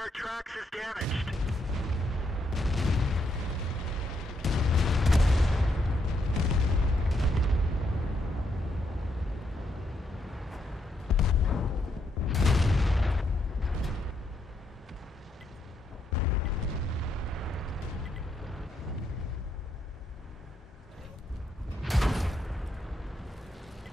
our tracks is damaged.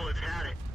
bullets had it.